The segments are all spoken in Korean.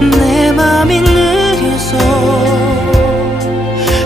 내 맘이 느려서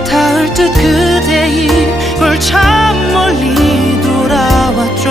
닿을 듯 그대 입을 참 멀리 돌아왔죠.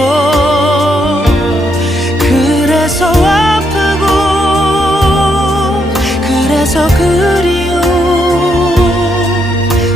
그래서 아프고 그래서 그리워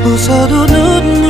웃어도 눈물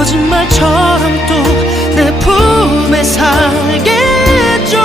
거짓말처럼 또 내 품에 살게 해줘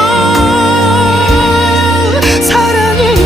사랑해요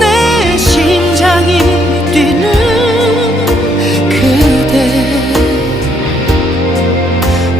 내 심장이 뛰는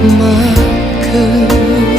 그대만큼